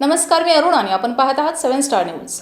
नमस्कार मी अरुण आणि आपण पाहत आहात सेव्हन स्टार न्यूज.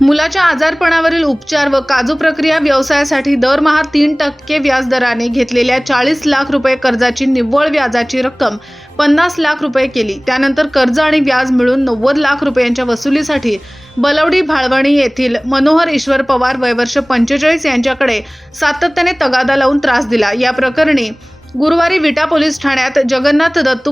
मुलाच्या आजारपणावरील उपचार व काजू प्रक्रिया व्यवसायासाठी दरमहा तीन टक्के व्याजदराने घेतलेल्या चाळीस लाख रुपये कर्जाची निव्वळ व्याजाची रक्कम पन्नास लाख रुपये केली. त्यानंतर कर्ज आणि व्याज मिळून नव्वद लाख रुपयांच्या वसुलीसाठी बलवडी भाळवणी येथील मनोहर ईश्वर पवार वयवर्ष पंचेचाळीस यांच्याकडे सातत्याने तगादा लावून त्रास दिला. या प्रकरणी गुरुवारी विटा पोलीस ठाण्यात जगन्नाथ दत्तू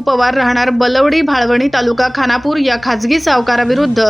पवार राहणार बलवडी भाळवणी तालुका खानापूर या खाजगी सावकाराविरुद्ध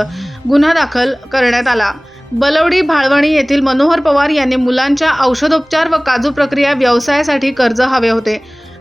गुन्हा दाखल करण्यात आला. बलवडी भाळवणी येथील मनोहर पवार यांनी मुलांच्या औषधोपचार व काजू प्रक्रिया व्यवसायासाठी कर्ज हवे होते.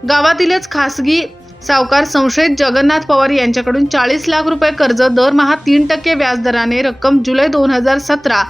गावातीलच खासगी सावकार संशयित जगन्नाथ पवार यांच्याकडून चाळीस लाख रुपये कर्ज दरमहा तीन टक्के व्याजदराने रक्कम जुलै दोन हजार सतरा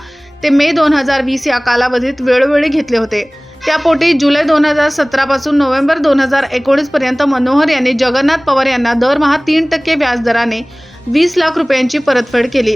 ते मे दोन हजार वीस या कालावधीत वेळोवेळी घेतले होते. त्यापोटी जुलै दोन हजार सतरापासून नोव्हेंबर दोन हजार एकोणीस पर्यंत मनोहर यांनी जगन्नाथ पवार यांना दरमहा तीन टक्के व्याजदराने वीस लाख रुपयांची परतफेड केली.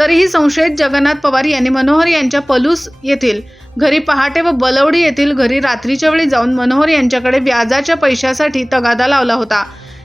तरीही संशयित जगन्नाथ पवार यांनी मनोहर यांच्या पलूस येथील घरी पहाटे व बलवडी येथील घरी रात्रीच्या वेळी जाऊन मनोहर यांच्याकडे व्याजाच्या पैशासाठी तगादा लावला होता.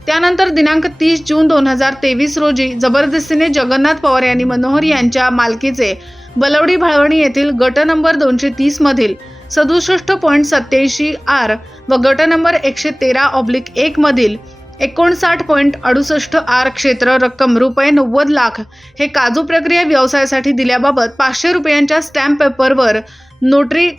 त्यानंतर दिनांक तीस जून दोन हजार तेवीस रोजी जबरदस्तीने जगन्नाथ पवार यांनी मनोहर यांच्या मालकीचे बलवडी भाळवणी येथील गट नंबर दोनशे तीस मधील सदुसष्ट पॉईंट सत्याऐंशी आर व गट नंबर एकशे तेरा ऑब्लिक एक मधील एकोणसाठ पॉईंट अडुसष्ट आर क्षेत्र रक्कम रुपये नव्वद लाख हे काजू प्रक्रिया व्यवसायासाठी दिल्याबाबत पाचशे रुपयांच्या स्टॅम्प पेपरवर नोटरी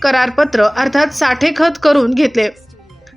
करारपत्र अर्थात साठे खत करून घेतले.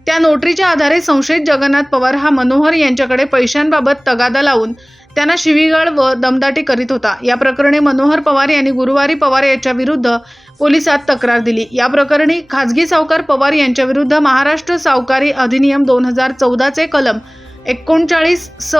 त्या नोटरीच्या आधारे संशयित जगन्नाथ पवार हा मनोहर यांच्याकडे पैशांबाबत तगादा लावून त्यांना शिवीगाळ व दमदाटी करीत होता. या प्रकरणी मनोहर पवार यांनी गुरुवारी पवार यांच्या विरुद्ध पोलिसात तक्रार दिली. या प्रकरणी खाजगी सावकार पवार यांच्या विरुद्ध महाराष्ट्र सावकारी अधिनियम दोन हजार चौदाचे कलम एकोणचाळीस स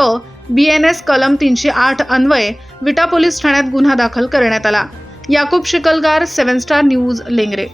बी एन एस कलम तीनशे आठ अन्वये विटा पोलीस ठाण्यात गुन्हा दाखल करण्यात आला. Yakub Shikalgar seven star news Lengre.